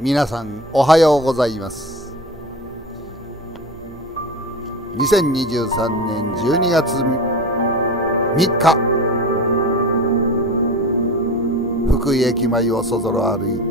皆さんおはようございます。2023年12月3日。福井駅前をそぞろ歩いて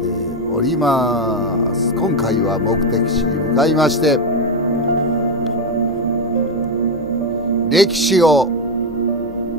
おります。今回は目的地に向かいまして歴史を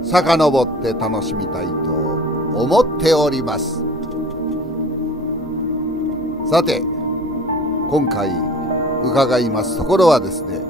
遡って楽しみたいと思っております。さて今回伺いますところはですね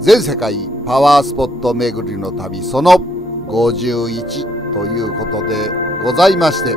全世界パワースポット巡りの旅その51ということでございまして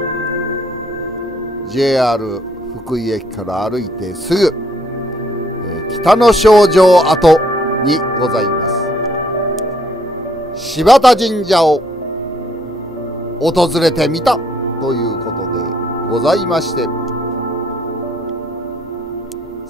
JR 福井駅から歩いてすぐ、え、北の症状跡にございます。柴田神社を訪れてみたということでございまして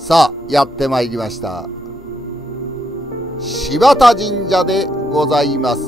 さあやってまいりました。柴田神社でございます。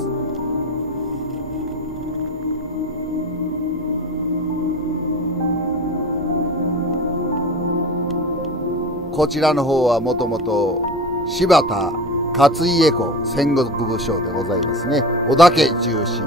こちらの方はもともと柴田勝家公戦国武将でございますね。織田家中心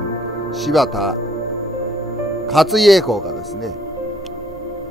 柴田勝家公がですね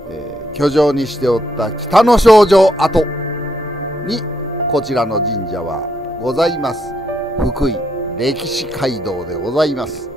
えー、居城にしておった北の少女跡にこちらの神社はございます。福井歴史街道でございます。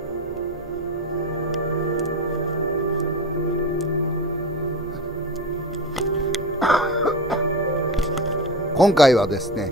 今回はですね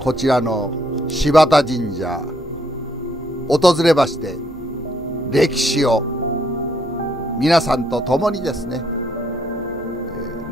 こちらの柴田神社訪れまして歴史を皆さんと共にですね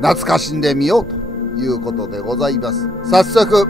懐かしんでみようということでございます。早速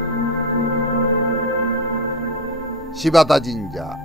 柴田神社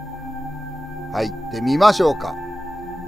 入ってみましょうか。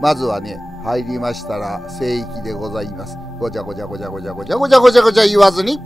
まずはね入りましたら聖域でございます。ごちゃごちゃごちゃごちゃごちゃごちゃごちゃごちゃ言わずに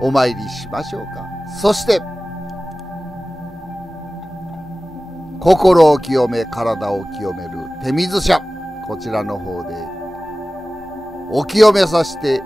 お参りしましょうか。そして心を清め体を清める手水社こちらの方でお清めさせて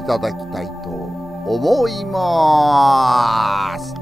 いただきたいと思います。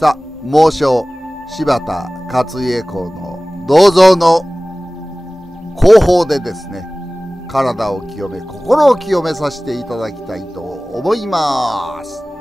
さあ猛将柴田勝家公の銅像の後方でですね体を清め心を清めさせていただきたいと思います。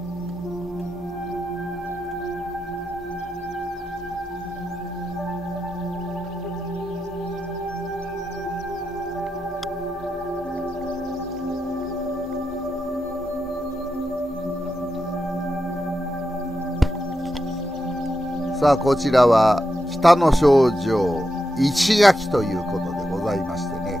さあこちらは北の症状石垣ということでございましてね。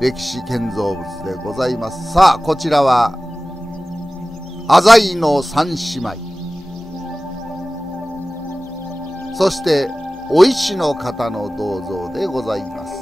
歴史建造物でございます。さあこちらは浅井の三姉妹。そしてお石の方の銅像でございます。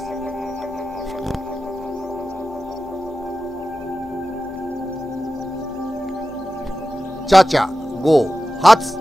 チャチャゴー初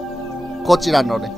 こちらのね、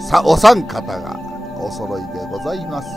さお三方がお揃いでございます。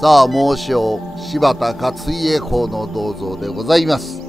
さあ猛将柴田勝家公の銅像でございます。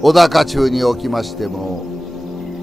小高中におきましても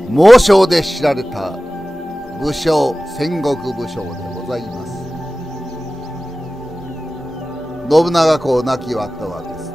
猛将で知られた武将戦国武将でございます。信長公亡き後はです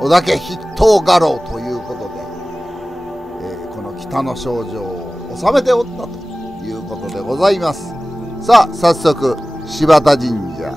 織田家筆頭家老ということで、えー、この北の症状を収めておったということでございます。さあ早速柴田神社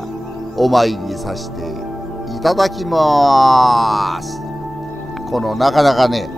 お参りさせていただきます。このなかなかね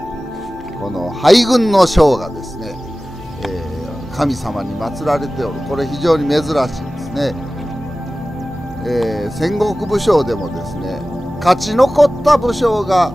この敗軍の将がですね、えー、神様に祀られておる。これ非常に珍しいですね、えー、戦国武将でもですね勝ち残った武将が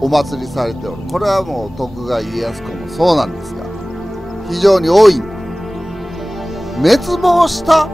お祭りされておる。これはもう徳川家康公もそうなんですが非常に多い。滅亡した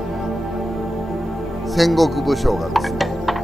戦国武将がですね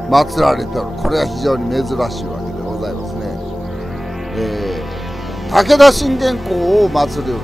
祀られておる。これは非常に珍しいわけでございますね、えー、武田信玄公を祀る。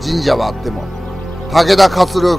神社はあっても武田勝頼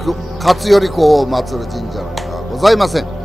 公を祀る神社なんかはございません。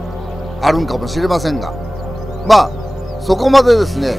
あるんかもしれませんが。まあそこまでですね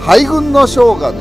敗軍の将がね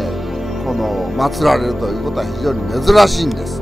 この祀られるということは非常に珍しいんです。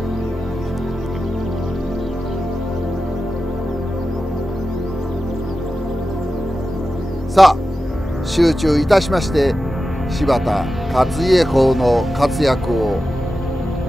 さあ集中いたしまして柴田勝家公の活躍を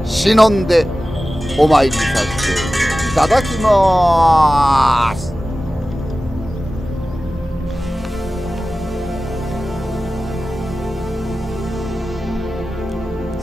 忍んでお参りさせていただきます。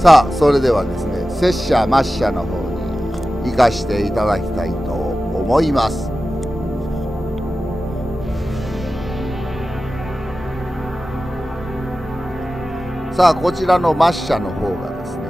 さあそれではですね拙者末社の方に行かしていただきたいと思います。さあこちらの末社の方がですね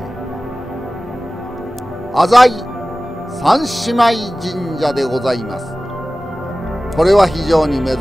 浅井三姉妹神社でございます。これは非常に珍し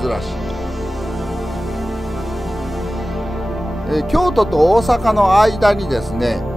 い。京都と大阪の間にですね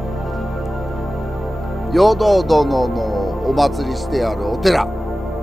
陽道殿のお祭りしてあるお寺。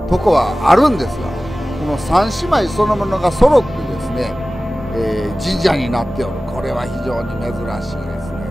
とこはあるんですがこの三姉妹そのものが揃ってですねえー、神社になっておる。これは非常に珍しいですね。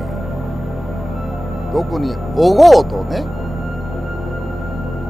特にお郷とね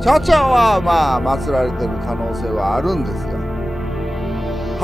チャチャはまあ祀られてる可能性はあるんですが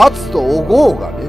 初とお郷がね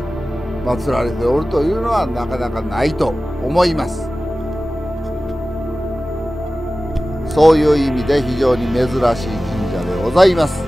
祀られておるというのはなかなかないと思います。そういう意味で非常に珍しい神社でございます。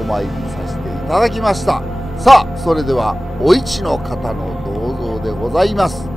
お参りさせていただきました。さあそれではお市の方の銅像でございます。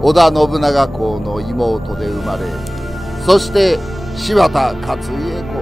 織田信長公の妹で生まれそして柴田勝家公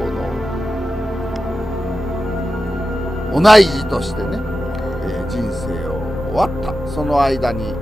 の同い字としてね、えー、人生を終わった。その間に、え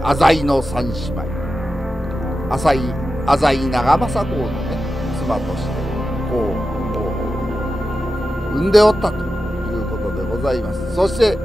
ー、浅井の三姉妹浅井浅井長政公のね妻としてこう産んでおったということでございます。そして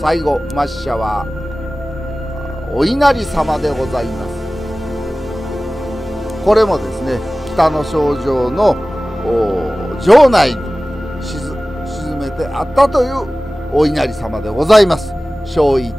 最後末社はお稲荷様でございます。これもですね北の症状の城内に沈めてあったというお稲荷様でございます。正一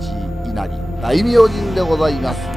稲荷大明神でございます。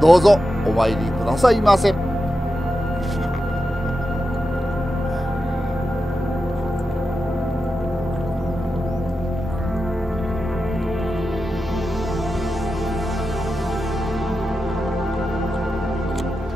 どうぞお参りくださいませ。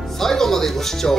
最後までご視聴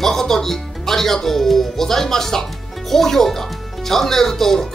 誠にありがとうございました。高評価チャンネル登録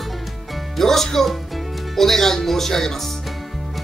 よろしくお願い申し上げます。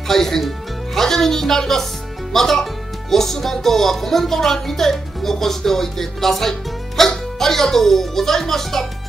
大変励みになります。またご質問等はコメント欄にて残しておいてください。はいありがとうございました。